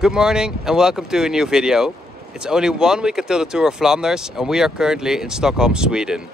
Good morning and welcome to a new video. It's only one week until the Tour of Flanders and we are currently in Stockholm, Sweden.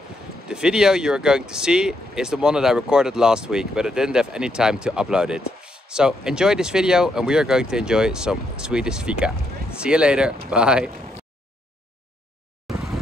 The video you are going to see is the one that I recorded last week, but I didn't have any time to upload it. So enjoy this video and we are going to enjoy some Swedish fika. See you later, bye!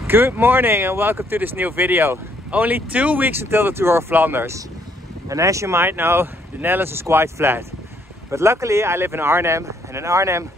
Good morning and welcome to this new video. Only two weeks until the Tour of Flanders. And as you might know, the Netherlands is quite flat. But luckily I live in Arnhem and in Arnhem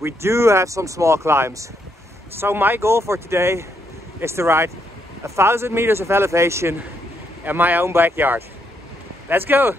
we do have some small climbs. So my goal for today is to ride a thousand meters of elevation in my own backyard. Let's go!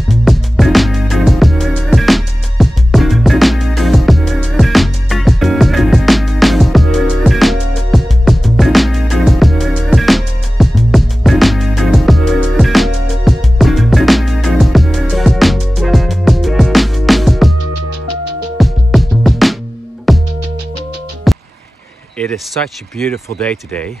It is such a beautiful day today.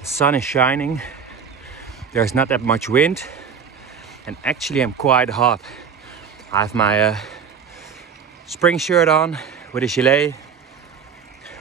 The sun is shining. There's not that much wind. And actually I'm quite hot. I have my uh, spring shirt on with a gilet,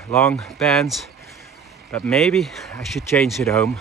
long pants. But maybe I should change it home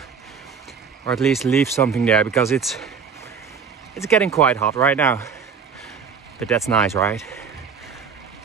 or at least leave something there because it's it's getting quite hot right now. But that's nice, right?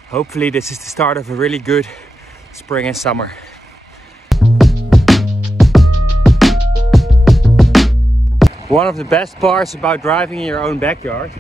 Hopefully this is the start of a really good spring and summer. One of the best parts about driving in your own backyard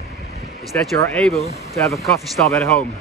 is that you're able to have a coffee stop at home.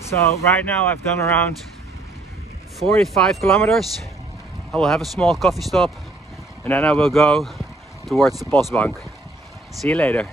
So right now I've done around 45 kilometers. I will have a small coffee stop and then I will go towards the Posbank. See you later.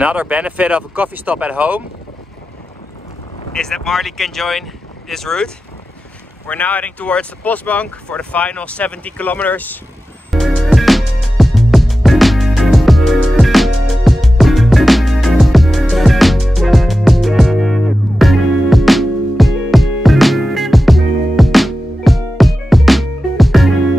Another benefit of a coffee stop at home is that Marly can join this route. We're now heading towards the Posbank for the final 70 kilometers.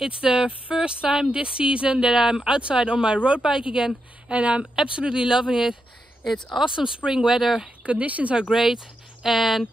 It's the first time this season that I'm outside on my road bike again and I'm absolutely loving it. It's awesome spring weather, conditions are great and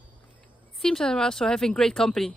seems I'm also having great company.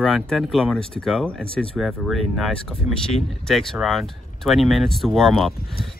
Around 10 kilometers to go and since we have a really nice coffee machine, it takes around 20 minutes to warm up.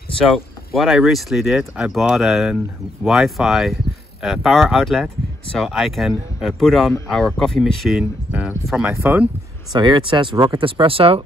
So what I recently did, I bought a Wi-Fi uh, power outlet so I can uh, put on our coffee machine uh, from my phone. So here it says Rocket Espresso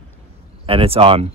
and it's on.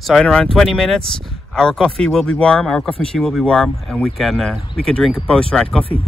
So in around 20 minutes, our coffee will be warm, our coffee machine will be warm and we can, uh, we can drink a post-ride coffee.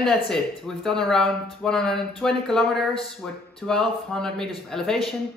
And that's it. We've done around 120 kilometers with 1200 meters of elevation.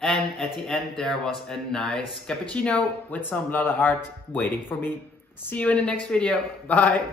And at the end there was a nice cappuccino with some blood art waiting for me. See you in the next video. Bye.